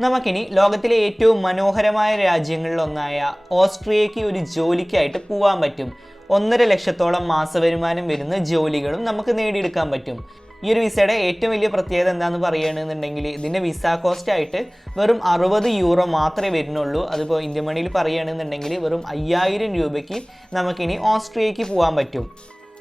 നമുക്കിനി ലോകത്തിലെ ഏറ്റവും മനോഹരമായ രാജ്യങ്ങളിലൊന്നായ ഓസ്ട്രിയയ്ക്ക് ഒരു ജോലിക്കായിട്ട് പോകാൻ പറ്റും. ഒന്നര ലക്ഷത്തോളം മാസവരുമാനം വരുന്ന ജോലികളും നമുക്ക് നേടിയെടുക്കാൻ പറ്റും. ഈ ഒരു വിസയുടെ ഏറ്റവും വലിയ പ്രത്യേകത എന്താണെന്ന് പറയുകയാണെന്നുണ്ടെങ്കിൽ ഇതിന്റെ വിസ കോസ്റ്റ് ആയിട്ട് വെറും അറുപത് യൂറോ മാത്രമേ വരുന്നുള്ളൂ. അതിപ്പോൾ ഇന്ത്യൻ മണിയിൽ പറയുകയാണെന്നുണ്ടെങ്കിൽ വെറും അയ്യായിരം രൂപയ്ക്ക് നമുക്കിനി ഓസ്ട്രിയയ്ക്ക് പോകാൻ പറ്റും.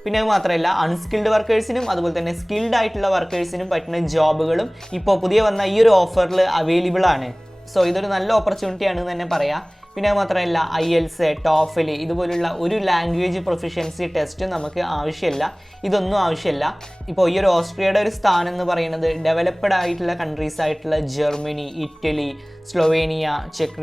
പിന്നെ അത് മാത്രമല്ല അൺസ്കിൽഡ് വർക്കേഴ്സിനും അതുപോലെ തന്നെ സ്കിൽഡ് ആയിട്ടുള്ള വർക്കേഴ്സിനും പറ്റുന്ന ജോബുകളും ഇപ്പോൾ പുതിയ വന്ന ഈ ഒരു ഓഫറിൽ അവൈലബിൾ ആണ്. സോ ഇതൊരു നല്ല ഓപ്പർച്യൂണിറ്റി ആണെന്ന് തന്നെ പറയാം. പിന്നെ മാത്രമല്ല ഐ എൽസ് ടോഫൽ ഇതുപോലുള്ള ഒരു ലാംഗ്വേജ് പ്രൊഫിഷ്യൻസി ടെസ്റ്റും നമുക്ക് ആവശ്യമില്ല. ഇതൊന്നും ആവശ്യമില്ല. ഇപ്പോൾ ഈ ഒരു ഓസ്ട്രിയയുടെ ഒരു സ്ഥാനം എന്ന് പറയുന്നത് ഡെവലപ്ഡ് ആയിട്ടുള്ള കൺട്രീസ് ആയിട്ടുള്ള ജർമ്മനി ഇറ്റലി സ്ലൊവേനിയ ചെക്ക്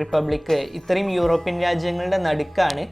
റിപ്പബ്ലിക് ഇത്രയും യൂറോപ്യൻ രാജ്യങ്ങളുടെ നടുക്കാണ്.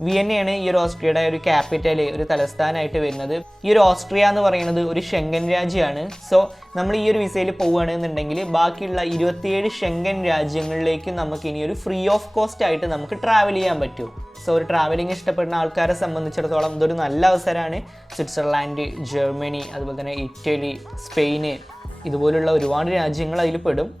വിയന്നയാണ് ഈ ഒരു ഓസ്ട്രിയയുടെ ഒരു ക്യാപിറ്റൽ ഒരു തലസ്ഥാനമായിട്ട് വരുന്നത്. ഈ ഒരു ഓസ്ട്രിയ എന്ന് പറയുന്നത് ഒരു ഷെങ്കൻ രാജ്യമാണ്. സോ നമ്മൾ ഈ ഒരു വിസയിൽ പോവുകയാണെന്നുണ്ടെങ്കിൽ ബാക്കിയുള്ള ഇരുപത്തിയേഴ് ഷെങ്കൻ രാജ്യങ്ങളിലേക്ക് നമുക്ക് ഇനി ഒരു ഫ്രീ ഓഫ് കോസ്റ്റ് ആയിട്ട് നമുക്ക് ട്രാവൽ ചെയ്യാൻ പറ്റും. സോ ഒരു ട്രാവലിംഗ് ഇഷ്ടപ്പെടുന്ന ആൾക്കാരെ സംബന്ധിച്ചിടത്തോളം ഇതൊരു നല്ല അവസരമാണ്. സ്വിറ്റ്സർലാൻഡ് ജർമ്മനി അതുപോലെ തന്നെ ഇറ്റലി സ്പെയിന് ഇതുപോലുള്ള ഒരുപാട് രാജ്യങ്ങൾ അതിൽ പെടും.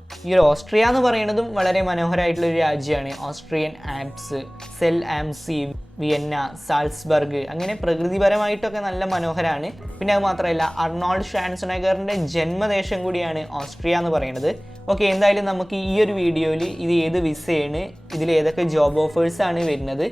ഈ ഒരു ഓസ്ട്രിയ എന്ന് പറയുന്നതും വളരെ മനോഹരമായിട്ടുള്ള ഒരു രാജ്യമാണ്. Austrian Alps Zell am See Vienna Salzburg അങ്ങനെ പ്രകൃതിപരമായിട്ടൊക്കെ നല്ല മനോഹരമാണ് പിന്നെ അത് മാത്രമല്ല അർണോൾഡ് ഷാൻസണഗറിന്റെ ജന്മദേശം കൂടിയാണ് ഓസ്ട്രിയ എന്ന് പറയുന്നത്. ഓക്കെ എന്തായാലും നമുക്ക് ഈ ഒരു വീഡിയോയിൽ ഇത് ഏത് വിസയാണ് ഇതിൽ ഏതൊക്കെ ജോബ് ഓഫേഴ്സ് ആണ് വരുന്നത്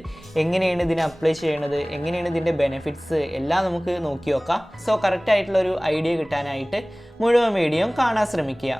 എങ്ങനെയാണ് ഇതിന് അപ്ലൈ ചെയ്യണത് എങ്ങനെയാണ് ഇതിന്റെ ബെനിഫിറ്റ്സ് എല്ലാം നമുക്ക് നോക്കി നോക്കാം. സോ കറക്റ്റ് ആയിട്ടുള്ള ഒരു ഐഡിയ കിട്ടാനായിട്ട് മുഴുവൻ വീഡിയോയും കാണാൻ ശ്രമിക്കുക.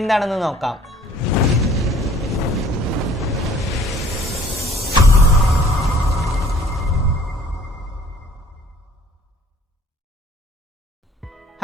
എന്താണെന്ന് നോക്കാം.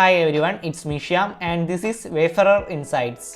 Hi everyone it's Mishyam and this is Wayfarer Insights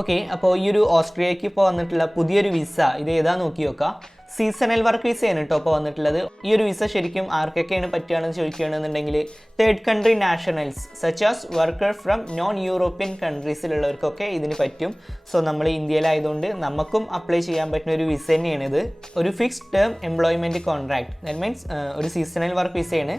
okay അപ്പോൾ ഈ ഒരു ഓസ്ട്രേലിയക്ക് ഇപ്പോൾ വന്നിട്ടുള്ള പുതിയൊരു വിസ ഇത് ഏതാ നോക്കി നോക്കാം? സീസണൽ വർക്ക് വിസയാണ് കേട്ടോ ഇപ്പോൾ വന്നിട്ടുള്ളത്. ഈ ഒരു വിസ ശരിക്കും ആർക്കൊക്കെയാണ് പറ്റുകയാണെന്ന് ചോദിക്കുകയാണെന്നുണ്ടെങ്കിൽ third country nationals such as worker from non European കൺട്രീസിലുള്ളവർക്കൊക്കെ ഇതിന് പറ്റും. സോ നമ്മൾ ഇന്ത്യയിലായതുകൊണ്ട് നമുക്കും അപ്ലൈ ചെയ്യാൻ പറ്റുന്ന ഒരു വിസ തന്നെയാണിത്. ഒരു fixed term employment contract that means ഒരു സീസണൽ വർക്ക് വിസയാണ്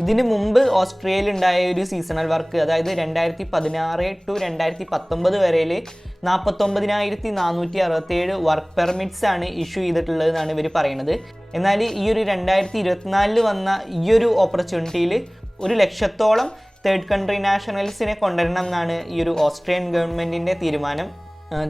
ഇതിന് മുമ്പ് ഓസ്ട്രേലിയയിൽ ഉണ്ടായ ഒരു സീസണൽ വർക്ക് അതായത് രണ്ടായിരത്തി പതിനാറ് ടു രണ്ടായിരത്തി പത്തൊമ്പത് വരെയിൽ നാൽപ്പത്തൊമ്പതിനായിരത്തി നാനൂറ്റി അറുപത്തേഴ് വർക്ക് പെർമിറ്റ്സ് ആണ് ഇഷ്യൂ ചെയ്തിട്ടുള്ളത് എന്നാണ് ഇവർ പറയുന്നത്. എന്നാൽ ഈ ഒരു രണ്ടായിരത്തി ഇരുപത്തിനാലിൽ വന്ന ഈ ഒരു ഓപ്പർച്യൂണിറ്റിയിൽ ഒരു ലക്ഷത്തോളം തേർഡ് കൺട്രി നാഷണൽസിനെ കൊണ്ടുവരണം എന്നാണ് ഈ ഒരു ഓസ്ട്രിയൻ ഗവൺമെന്റിന്റെ തീരുമാനം.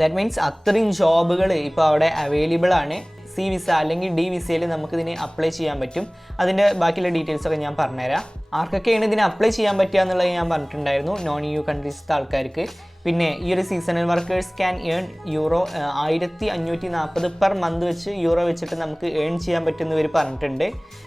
ദാറ്റ് മീൻസ് അത്രയും ജോബുകൾ ഇപ്പോൾ അവിടെ അവൈലബിൾ ആണ്. സി വിസ അല്ലെങ്കിൽ ഡി വിസയിൽ നമുക്കിതിന് അപ്ലൈ ചെയ്യാൻ പറ്റും. അതിന്റെ ബാക്കിയുള്ള ഡീറ്റെയിൽസ് ഒക്കെ ഞാൻ പറഞ്ഞുതരാം. ആർക്കൊക്കെയാണ് ഇതിന് അപ്ലൈ ചെയ്യാൻ പറ്റുക എന്നുള്ളത് ഞാൻ പറഞ്ഞിട്ടുണ്ടായിരുന്നു. നോൺ യു കൺട്രീസിലത്തെ ആൾക്കാർക്ക്. പിന്നെ ഈ ഒരു seasonal workers can earn euro ആയിരത്തി അഞ്ഞൂറ്റി നാൽപ്പത് പെർ മന്ത് വെച്ച് യൂറോ വെച്ചിട്ട് നമുക്ക് ഏൺ ചെയ്യാൻ പറ്റുന്നവർ പറഞ്ഞിട്ടുണ്ട്.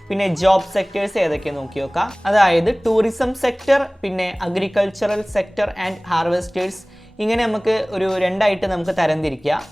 പിന്നെ ജോബ് സെക്ടേഴ്സ് ഏതൊക്കെ നോക്കി നോക്കാം. അതായത് ടൂറിസം സെക്ടർ പിന്നെ അഗ്രികൾച്ചറൽ സെക്ടർ ആൻഡ് ഹാർവെസ്റ്റേഴ്സ് ഇങ്ങനെ നമുക്ക് ഒരു രണ്ടായിട്ട് നമുക്ക് തരംതിരിക്കാം.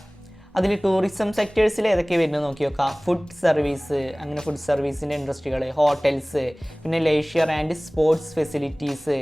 അതിൽ ടൂറിസം സെക്ടേഴ്സിൽ ഏതൊക്കെ വരുന്നത് നോക്കി നോക്കാം ഫുഡ് സർവീസ് അങ്ങനെ ഫുഡ് സർവീസിന്റെ ഇൻഡസ്ട്രികൾ ഹോട്ടൽസ് പിന്നെ leisure and sports facilities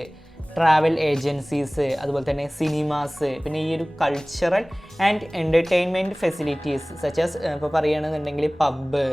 travel agencies അതുപോലെ തന്നെ സിനിമാസ് പിന്നെ ഈ ഒരു cultural and entertainment facilities such as ഇപ്പോൾ പറയുകയാണെന്നുണ്ടെങ്കിൽ pub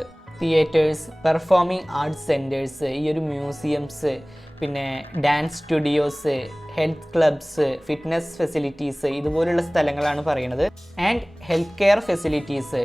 theatres performing arts centres ഈ ഒരു മ്യൂസിയംസ് പിന്നെ dance studios health clubs fitness facilities ഇതുപോലുള്ള സ്ഥലങ്ങളാണ് പറയുന്നത്. ആൻഡ് ഹെൽത്ത് കെയർ ഫെസിലിറ്റീസ്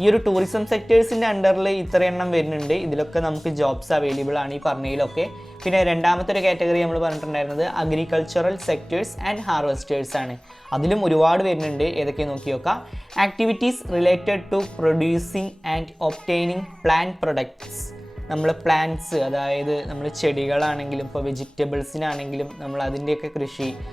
ഈ ഒരു ടൂറിസം സെക്ടേഴ്സിന്റെ അണ്ടറിൽ ഇത്ര എണ്ണം വരുന്നുണ്ട്. ഇതിലൊക്കെ നമുക്ക് ജോബ്സ് അവൈലബിൾ ആണ് ഈ പറഞ്ഞതിലൊക്കെ. പിന്നെ രണ്ടാമത്തെ ഒരു കാറ്റഗറി നമ്മൾ പറഞ്ഞിട്ടുണ്ടായിരുന്നത് അഗ്രികൾച്ചറൽ സെക്ടേഴ്സ് ആൻഡ് ഹാർവെസ്റ്റേഴ്സ് ആണ്. അതിലും ഒരുപാട് വരുന്നുണ്ട്. ഏതൊക്കെ നോക്കി നോക്കാം. Activities related to producing and obtaining plant products നമ്മൾ പ്ലാന്റ്സ് അതായത് നമ്മൾ ചെടികളാണെങ്കിലും ഇപ്പോൾ വെജിറ്റബിൾസിനാണെങ്കിലും നമ്മൾ അതിന്റെയൊക്കെ കൃഷി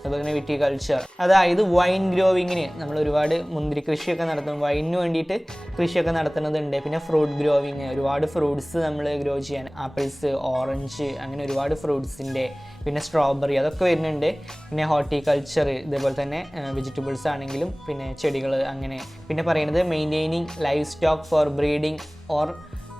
അതുപോലെ തന്നെ വിറ്റികൾച്ചർ അതായത് വൈൻ ഗ്രോവിങ്ങിന് നമ്മൾ ഒരുപാട് മുന്തിരി കൃഷിയൊക്കെ നടത്തും വൈനിന് വേണ്ടിയിട്ട് കൃഷിയൊക്കെ നടത്തുന്നതുണ്ട് പിന്നെ ഫ്രൂട്ട് ഗ്രോവിങ് ഒരുപാട് ഫ്രൂട്ട്സ് നമ്മൾ ഗ്രോ ചെയ്യാൻ. ആപ്പിൾസ് ഓറഞ്ച് അങ്ങനെ ഒരുപാട് ഫ്രൂട്ട്സിന്റെ പിന്നെ സ്ട്രോബെറി അതൊക്കെ വരുന്നുണ്ട്. പിന്നെ ഹോർട്ടിക്കൾച്ചർ ഇതേപോലെ തന്നെ വെജിറ്റബിൾസ് ആണെങ്കിലും പിന്നെ ചെടികൾ അങ്ങനെ. പിന്നെ പറയുന്നത് maintaining livestock for breeding or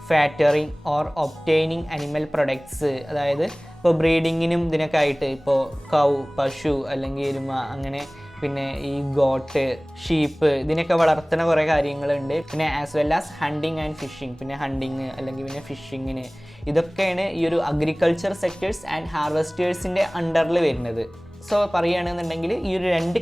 fattening or obtaining animal products അതായത് ഇപ്പോൾ ബ്രീഡിങ്ങിനും ഇതിനൊക്കെ ആയിട്ട് ഇപ്പോൾ കൗ പശു അല്ലെങ്കിൽ എരുമ അങ്ങനെ പിന്നെ ഈ ഗോട്ട് ഷീപ്പ് ഇതിനൊക്കെ വളർത്തുന്ന കുറേ കാര്യങ്ങളുണ്ട്. പിന്നെ as well as hunting and fishing പിന്നെ ഹണ്ടിങ് അല്ലെങ്കിൽ പിന്നെ ഫിഷിങ്ങിന് ഇതൊക്കെയാണ് ഈ ഒരു അഗ്രികൾച്ചർ സെക്ടേഴ്സ് ആൻഡ് ഹാർവെസ്റ്റേഴ്സിന്റെ അണ്ടറിൽ വരുന്നത്. സോ പറയുകയാണെന്നുണ്ടെങ്കിൽ ഈ ഒരു രണ്ട്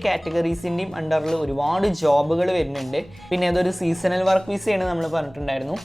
കാറ്റഗറീസിന്റെയും അണ്ടറിൽ ഒരുപാട് ജോബുകൾ വരുന്നുണ്ട്. പിന്നെ അതൊരു സീസണൽ വർക്ക് വിസയാണ് നമ്മൾ പറഞ്ഞിട്ടുണ്ടായിരുന്നു.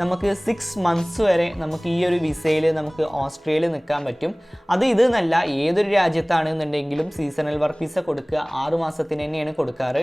നമുക്ക് സിക്സ് മന്ത്സ് വരെ നമുക്ക് ഈ ഒരു വിസയിൽ നമുക്ക് ഓസ്ട്രേലിയയിൽ നിൽക്കാൻ പറ്റും. അത് ഇത് എന്നല്ല ഏതൊരു രാജ്യത്താണെന്നുണ്ടെങ്കിലും സീസണൽ വർക്ക് വിസ കൊടുക്കുക ആറ് മാസത്തിന് തന്നെയാണ് കൊടുക്കാറ്.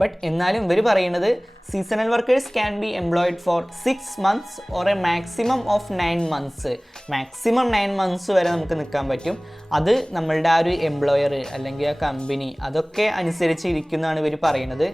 ബട്ട് എന്നാലും ഇവർ പറയുന്നത് seasonal workers can be employed for six months or a maximum of nine months maximum nine months വരെ നമുക്ക് നിൽക്കാൻ പറ്റും. അത് നമ്മളുടെ ആ ഒരു എംപ്ലോയർ അല്ലെങ്കിൽ ആ കമ്പനി അതൊക്കെ അനുസരിച്ച് ഇരിക്കുന്നതാണ് ഇവർ പറയുന്നത്.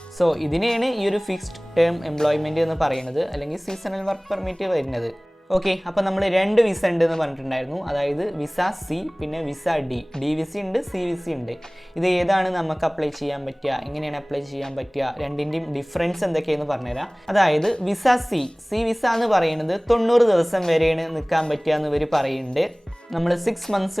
സോ ഇതിനെയാണ് ഈ ഒരു ഫിക്സ്ഡ് ടേം എംപ്ലോയ്മെന്റ് എന്ന് പറയുന്നത് അല്ലെങ്കിൽ സീസണൽ വർക്ക് പെർമിറ്റ് വരുന്നത്. ഓക്കെ അപ്പോൾ നമ്മൾ രണ്ട് വിസ ഉണ്ട് എന്ന് പറഞ്ഞിട്ടുണ്ടായിരുന്നു. അതായത് വിസ സി പിന്നെ വിസ ഡി ഡി വിസ ഉണ്ട് സി വിസ ഉണ്ട്. ഇത് ഏതാണ് നമുക്ക് അപ്ലൈ ചെയ്യാൻ പറ്റുക? എങ്ങനെയാണ് അപ്ലൈ ചെയ്യാൻ പറ്റുക? രണ്ടിന്റെയും ഡിഫറൻസ് എന്തൊക്കെയെന്ന് പറഞ്ഞുതരാം. അതായത് വിസ സി സി വിസ എന്ന് പറയുന്നത് തൊണ്ണൂറ് ദിവസം വരെയാണ് നിൽക്കാൻ പറ്റുക എന്ന് ഇവർ പറയുന്നുണ്ട്. നമ്മൾ സിക്സ് മന്ത്സ്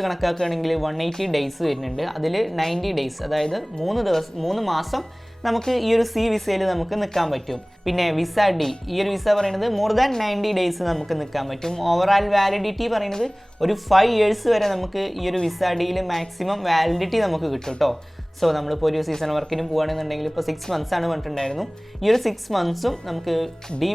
കണക്കാക്കുകയാണെങ്കിൽ വൺ എയ്റ്റി ഡേയ്സ് വരുന്നുണ്ട്. അതിൽ നയന്റി ഡേയ്സ് അതായത് മൂന്ന് ദിവസം മൂന്ന് മാസം നമുക്ക് ഈ ഒരു സി വിസയിൽ നമുക്ക് നിൽക്കാൻ പറ്റും. പിന്നെ വിസ ഡി ഈ ഒരു വിസ പറയുന്നത് മോർ ദാൻ നയന്റി ഡേയ്സ് നമുക്ക് നിൽക്കാൻ പറ്റും. ഓവറാൾ വാലിഡിറ്റി പറയുന്നത് ഒരു ഫൈവ് ഇയേഴ്സ് വരെ നമുക്ക് ഈ ഒരു വിസ ഡിയിൽ മാക്സിമം വാലിഡിറ്റി നമുക്ക് കിട്ടും കേട്ടോ സോ നമ്മളിപ്പോൾ ഒരു സീസൺ വർക്കിന് പോവുകയാണെന്നുണ്ടെങ്കിൽ ഇപ്പോൾ സിക്സ് മന്ത്സ് ആണ് പറഞ്ഞിട്ടുണ്ടായിരുന്നു. ഈ ഒരു സിക്സ് മന്ത്സും നമുക്ക് ഡി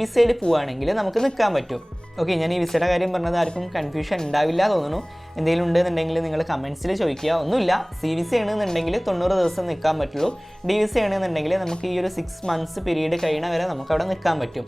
വിസയിൽ പോവുകയാണെങ്കിൽ നമുക്ക് നിൽക്കാൻ പറ്റും. ഓക്കെ ഞാൻ ഈ വിസയുടെ കാര്യം പറഞ്ഞത് ആർക്കും കൺഫ്യൂഷൻ ഉണ്ടാവില്ല തോന്നുന്നു. എന്തെങ്കിലും ഉണ്ടെന്നുണ്ടെങ്കിൽ നിങ്ങൾ കമൻസിൽ ചോദിക്കുക. ഒന്നുമില്ല. സി വി സി ആണെന്നുണ്ടെങ്കിൽ തൊണ്ണൂറ് ദിവസം നിൽക്കാൻ പറ്റുള്ളൂ. ഡി വി സി ആണെന്നുണ്ടെങ്കിൽ നമുക്ക് ഈ ഒരു സിക്സ് മന്ത്സ് പീരീഡ് കഴിയണ വരെ നമുക്ക് അവിടെ നിൽക്കാൻ പറ്റും.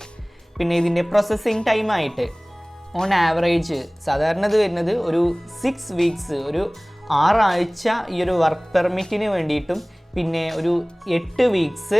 പിന്നെ ഇതിന്റെ പ്രോസസ്സിങ് ടൈം ആയിട്ട് ഓൺ ആവറേജ് സാധാരണ ഇത് വരുന്നത് ഒരു സിക്സ് വീക്സ് ഒരു ആറാഴ്ച ഈ ഒരു വർക്ക് പെർമിറ്റിന് വേണ്ടിയിട്ടും പിന്നെ ഒരു എട്ട് weeks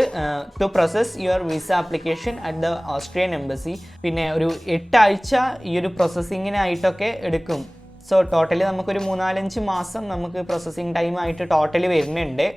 to process your visa application at the Austrian embassy പിന്നെ ഒരു എട്ടാഴ്ച ഈ ഒരു പ്രോസസ്സിങ്ങിനായിട്ടൊക്കെ എടുക്കും. സോ ടോട്ടലി നമുക്കൊരു മൂന്നാലഞ്ച് മാസം നമുക്ക് പ്രോസസ്സിങ് ടൈം ആയിട്ട് ടോട്ടലി വരുന്നുണ്ട്.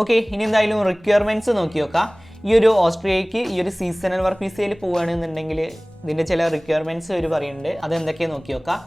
ഓക്കെ ഇനി എന്തായാലും റിക്വയർമെന്റ്സ് നോക്കി നോക്കാം. ഈ ഒരു ഓസ്ട്രേലിയക്ക് ഈ ഒരു സീസണൽ വർക്ക് വിസയിൽ പോവുകയാണെന്നുണ്ടെങ്കിൽ ഇതിന്റെ ചില റിക്വയർമെന്റ്സ് അവർ പറയുന്നുണ്ട്. അതെന്തൊക്കെയാണ് നോക്കി നോക്കാം.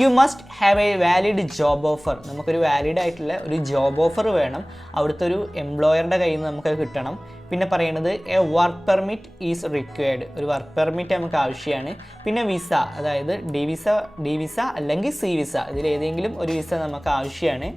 You must have a valid job offer നമുക്കൊരു വാലിഡ് ആയിട്ടുള്ള ഒരു ജോബ് ഓഫർ വേണം. അവിടുത്തെ ഒരു എംപ്ലോയറുടെ കയ്യിൽ നിന്ന് നമുക്ക് കിട്ടണം. പിന്നെ പറയുന്നത് a work permit is required ഒരു വർക്ക് പെർമിറ്റ് നമുക്ക് ആവശ്യമാണ്. പിന്നെ വിസ അതായത് ഡി വിസ ഡി വിസ അല്ലെങ്കിൽ സി വിസ ഇതിൽ ഏതെങ്കിലും ഒരു വിസ നമുക്ക് ആവശ്യമാണ്.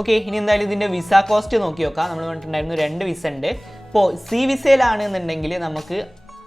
ഓക്കെ ഇനി എന്തായാലും ഇതിന്റെ വിസ കോസ്റ്റ് നോക്കി നോക്കാം. നമ്മൾ പറഞ്ഞിട്ടുണ്ടായിരുന്നു രണ്ട് വിസ ഉണ്ട്. ഇപ്പോൾ സി വിസയിലാണെന്നുണ്ടെങ്കിൽ നമുക്ക്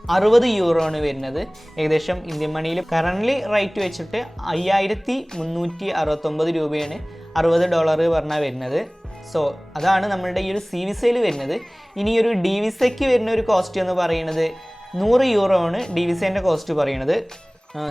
അറുപത് യൂറോ ആണ് വരുന്നത്. ഏകദേശം ഇന്ത്യൻ മണിയിൽ കറന്റ്ലി റേറ്റ് വെച്ചിട്ട് അയ്യായിരത്തി മുന്നൂറ്റി അറുപത്തൊമ്പത് രൂപയാണ് അറുപത് ഡോളർ പറഞ്ഞാൽ വരുന്നത്. സോ അതാണ് നമ്മളുടെ ഈ ഒരു സി വിസയിൽ വരുന്നത്. ഇനി ഒരു ഡി വിസയ്ക്ക് വരുന്ന ഒരു കോസ്റ്റ് എന്ന് പറയുന്നത് നൂറ് യൂറോ ആണ് ഡി വിസേന്റെ കോസ്റ്റ് പറയുന്നത്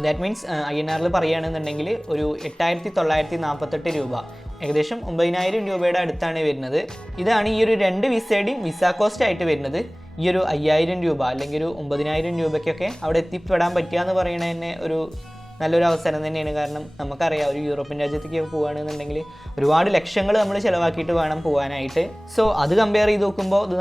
ദാറ്റ് മീൻസ് ഐ എൻ ആറിൽ പറയുകയാണെന്നുണ്ടെങ്കിൽ ഒരു എട്ടായിരത്തി തൊള്ളായിരത്തി നാൽപ്പത്തെട്ട് രൂപ. ഏകദേശം ഒമ്പതിനായിരം രൂപയുടെ അടുത്താണ് വരുന്നത്. ഇതാണ് ഈ ഒരു രണ്ട് വിസയുടെയും വിസ കോസ്റ്റ് ആയിട്ട് വരുന്നത്. ഈ ഒരു അയ്യായിരം രൂപ അല്ലെങ്കിൽ ഒരു ഒമ്പതിനായിരം രൂപയ്ക്കൊക്കെ അവിടെ എത്തിപ്പെടാൻ പറ്റുക എന്ന് പറയുന്നത് തന്നെ ഒരു നല്ലൊരു അവസരം തന്നെയാണ്. കാരണം നമുക്കറിയാം ഒരു യൂറോപ്യൻ രാജ്യത്തേക്ക് പോവുകയാണെന്നുണ്ടെങ്കിൽ ഒരുപാട് ലക്ഷങ്ങൾ നമ്മൾ ചിലവാക്കിയിട്ട് വേണം പോകാനായിട്ട് സോ അത് കമ്പയർ ചെയ്ത് നോക്കുമ്പോൾ ഇത്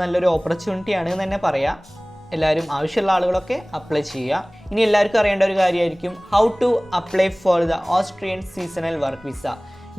നല്ലൊരു ഓപ്പർച്യൂണിറ്റി ആണ് തന്നെ പറയാം. എല്ലാവരും ആവശ്യമുള്ള ആളുകളൊക്കെ അപ്ലൈ ചെയ്യുക. ഇനി എല്ലാവർക്കും അറിയേണ്ട ഒരു കാര്യമായിരിക്കും how to apply for the Austrian seasonal work visa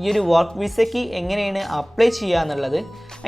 ഈ ഒരു വർക്ക് വിസയ്ക്ക് എങ്ങനെയാണ് അപ്ലൈ ചെയ്യുക എന്നുള്ളത്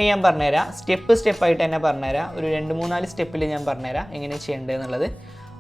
ഞാൻ പറഞ്ഞുതരാം. സ്റ്റെപ്പ് സ്റ്റെപ്പായിട്ട് തന്നെ പറഞ്ഞുതരാം. ഒരു രണ്ട് മൂന്നാൽ സ്റ്റെപ്പിൽ ഞാൻ പറഞ്ഞുതരാം എങ്ങനെ ചെയ്യേണ്ടത് എന്നുള്ളത്.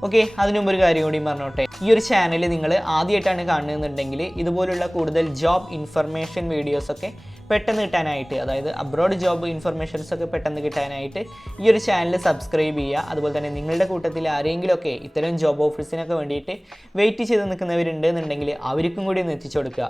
ഓക്കെ അതിനു മുമ്പ് ഒരു കാര്യം കൂടി പറഞ്ഞോട്ടെ. ഈ ഒരു ചാനൽ നിങ്ങൾ ആദ്യമായിട്ടാണ് കാണുന്നുണ്ടെങ്കിൽ ഇതുപോലുള്ള കൂടുതൽ ജോബ് ഇൻഫർമേഷൻ വീഡിയോസൊക്കെ പെട്ടെന്ന് കിട്ടാനായിട്ട് അതായത് അബ്രോഡ് ജോബ് ഇൻഫർമേഷൻസ് ഒക്കെ പെട്ടെന്ന് കിട്ടാനായിട്ട് ഈ ഒരു ചാനൽ സബ്സ്ക്രൈബ് ചെയ്യുക. അതുപോലെ തന്നെ നിങ്ങളുടെ കൂട്ടത്തിൽ ആരെങ്കിലുമൊക്കെ ഇത്തരം ജോബ് ഓഫീസിനൊക്കെ വേണ്ടിയിട്ട് വെയിറ്റ് ചെയ്ത് നിൽക്കുന്നവരുണ്ട് എന്നുണ്ടെങ്കിൽ അവർക്കും കൂടി ഒന്ന് എത്തിച്ചു കൊടുക്കുക.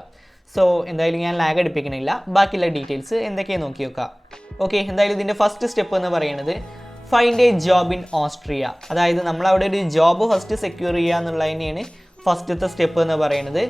സോ എന്തായാലും ഞാൻ ലാഗ് അടിപ്പിക്കണില്ല ബാക്കിയുള്ള ഡീറ്റെയിൽസ് എന്തൊക്കെയാണ് നോക്കി നോക്കാം ഓക്കെ എന്തായാലും ഇതിന്റെ ഫസ്റ്റ് സ്റ്റെപ്പ് എന്ന് പറയുന്നത് find a job in Austria അതായത് നമ്മൾ അവിടെ ഒരു ജോബ് ഫസ്റ്റ് സെക്യൂർ ചെയ്യുക എന്നുള്ളത് തന്നെയാണ് ഫസ്റ്റത്തെ സ്റ്റെപ്പ് എന്ന് പറയുന്നത്.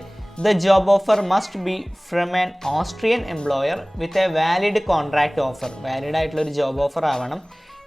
The job offer must be from an Austrian employer with a valid contract offer valid ആയിട്ടുള്ള ഒരു ജോബ് ഓഫർ ആവണം.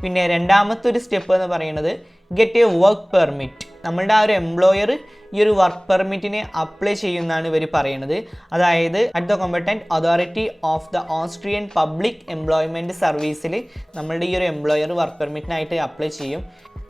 പിന്നെ രണ്ടാമത്തെ ഒരു സ്റ്റെപ്പ് എന്ന് പറയുന്നത് ഗെറ്റ് എ വർക്ക് പെർമിറ്റ് നമ്മളുടെ ആ ഒരു എംപ്ലോയർ ഈ ഒരു വർക്ക് പെർമിറ്റിനെ അപ്ലൈ ചെയ്യുന്നതാണ് ഇവർ പറയുന്നത്. അതായത് at the competent authority of the Austrian public employment സർവീസിൽ നമ്മളുടെ ഈ ഒരു എംപ്ലോയർ വർക്ക് പെർമിറ്റിനായിട്ട് അപ്ലൈ ചെയ്യും.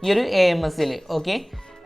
ഈ ഒരു എ എം എസിൽ ഓക്കെ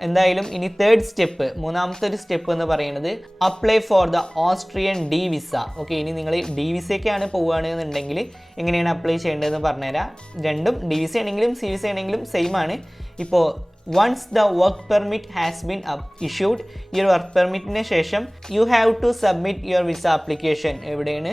എന്തായാലും ഇനി തേർഡ് സ്റ്റെപ്പ് മൂന്നാമത്തെ ഒരു സ്റ്റെപ്പ് എന്ന് പറയുന്നത് apply for the Austrian D visa okay ഇനി നിങ്ങൾ ഡി വിസയ്ക്കാണ് പോവുകയാണെന്നുണ്ടെങ്കിൽ എങ്ങനെയാണ് അപ്ലൈ ചെയ്യേണ്ടതെന്ന് പറഞ്ഞുതരാം. രണ്ടും ഡി വിസ ആണെങ്കിലും സി വിസ ആണെങ്കിലും സെയിം ആണ്. ഇപ്പോൾ once the work permit has been issued ഈ ഒരു വർക്ക് പെർമിറ്റിന് ശേഷം you have to submit your visa application എവിടെയാണ്?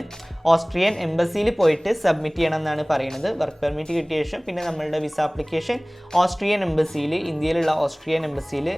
ഓസ്ട്രിയൻ എംബസിയിൽ പോയിട്ട് സബ്മിറ്റ് ചെയ്യണം എന്നാണ് പറയുന്നത്. വർക്ക് പെർമിറ്റ് കിട്ടിയ ശേഷം പിന്നെ നമ്മളുടെ വിസ ആപ്ലിക്കേഷൻ ഓസ്ട്രിയൻ എംബസിയിൽ ഇന്ത്യയിലുള്ള ഓസ്ട്രിയൻ എംബസിയിൽ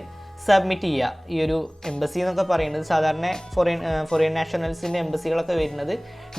സബ്മിറ്റ് ചെയ്യുക. ഈ ഒരു എംബസി എന്നൊക്കെ പറയുന്നത് സാധാരണ ഫോറിൻ ഫോറിൻ നാഷണൽസിന്റെ എംബസികളൊക്കെ വരുന്നത്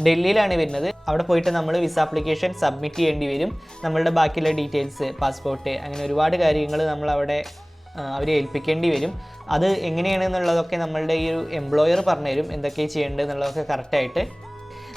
ഡൽഹിയിലാണ് വരുന്നത്. അവിടെ പോയിട്ട് നമ്മൾ വിസ ആപ്ലിക്കേഷൻ സബ്മിറ്റ് ചെയ്യേണ്ടി വരും. നമ്മളുടെ ബാക്കിയുള്ള ഡീറ്റെയിൽസ് പാസ്പോർട്ട് അങ്ങനെ ഒരുപാട് കാര്യങ്ങൾ നമ്മൾ അവിടെ അവരെ ഏൽപ്പിക്കേണ്ടി വരും. അത് എങ്ങനെയാണെന്നുള്ളതൊക്കെ നമ്മളുടെ ഈ ഒരു എംപ്ലോയർ പറഞ്ഞുതരും. എന്തൊക്കെ ചെയ്യേണ്ടത് എന്നുള്ളതൊക്കെ കറക്റ്റായിട്ട്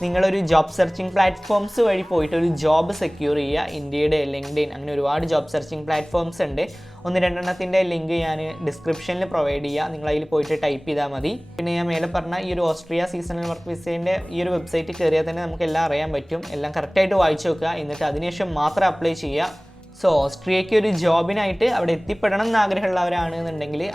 നിങ്ങളൊരു ജോബ് സെർച്ചിങ് പ്ലാറ്റ്ഫോംസ് വഴി പോയിട്ട് ഒരു ജോബ് സെക്യൂർ ചെയ്യുക. ഇന്ത്യയുടെ ലിങ്ക്ഡിൻ അങ്ങനെ ഒരുപാട് ജോബ് സെർച്ചിങ് പ്ലാറ്റ്ഫോംസ് ഉണ്ട്. ഒന്ന് രണ്ടെണ്ണത്തിന്റെ ലിങ്ക് ഞാൻ ഡിസ്ക്രിപ്ഷനിൽ പ്രൊവൈഡ് ചെയ്യുക നിങ്ങൾ അതിൽ പോയിട്ട് ടൈപ്പ് ചെയ്താൽ മതി. പിന്നെ ഞാൻ മേലെ പറഞ്ഞ ഈ ഒരു ഓസ്ട്രിയ സീസണൽ വർക്ക് വിസേന്റെ ഈ ഒരു വെബ്സൈറ്റ് കയറിയാൽ തന്നെ നമുക്ക് എല്ലാം അറിയാൻ പറ്റും. എല്ലാം കറക്റ്റായിട്ട് വായിച്ചു നോക്കുക. എന്നിട്ട് അതിനുശേഷം മാത്രം അപ്ലൈ ചെയ്യുക. സോ ഓസ്ട്രിയയ്ക്ക് ഒരു ജോബിനായിട്ട് അവിടെ എത്തിപ്പെടണം എന്ന് ആഗ്രഹമുള്ളവരാണ് എന്നുണ്ടെങ്കിൽ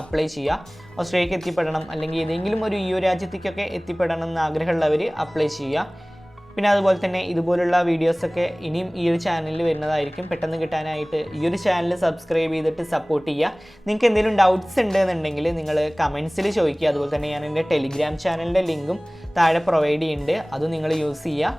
അപ്ലൈ ചെയ്യുക. ഓസ്ട്രിയയ്ക്ക് എത്തിപ്പെടണം. അല്ലെങ്കിൽ ഏതെങ്കിലും ഒരു യു രാജ്യത്തേക്കൊക്കെ എത്തിപ്പെടണം എന്ന് ആഗ്രഹമുള്ളവർ അപ്ലൈ ചെയ്യുക. പിന്നെ അതുപോലെ തന്നെ ഇതുപോലുള്ള വീഡിയോസൊക്കെ ഇനിയും ഈ ഒരു ചാനലിൽ വരുന്നതായിരിക്കും. പെട്ടെന്ന് കിട്ടാനായിട്ട് ഈ ഒരു ചാനൽ സബ്സ്ക്രൈബ് ചെയ്തിട്ട് സപ്പോർട്ട് ചെയ്യുക. നിങ്ങൾക്ക് എന്തെങ്കിലും ഡൗട്ട്സ് ഉണ്ട് എന്നുണ്ടെങ്കിൽ നിങ്ങൾ കമൻസിൽ ചോദിക്കുക. അതുപോലെ തന്നെ ഞാൻ എന്റെ ടെലിഗ്രാം ചാനലിന്റെ ലിങ്കും താഴെ പ്രൊവൈഡ് ചെയ്യുന്നുണ്ട്. അതും നിങ്ങൾ യൂസ് ചെയ്യുക.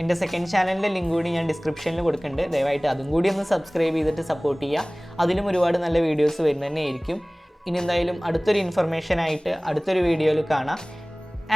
എന്റെ സെക്കൻഡ് ചാനലിന്റെ ലിങ്ക് കൂടി ഞാൻ ഡിസ്ക്രിപ്ഷനിൽ കൊടുക്കുന്നുണ്ട്. ദയവായിട്ട് അതും കൂടി ഒന്ന് സബ്സ്ക്രൈബ് ചെയ്തിട്ട് സപ്പോർട്ട് ചെയ്യുക. അതിലും ഒരുപാട് നല്ല വീഡിയോസ് വരുന്ന തന്നെ ആയിരിക്കും ഇനി എന്തായാലും അടുത്തൊരു ഇൻഫർമേഷൻ ആയിട്ട് അടുത്തൊരു വീഡിയോയിൽ കാണാം.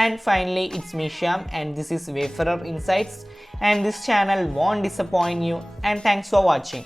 And finally it's me Shyam and this is Wayfarer Insights and this channel won't disappoint you and thanks for watching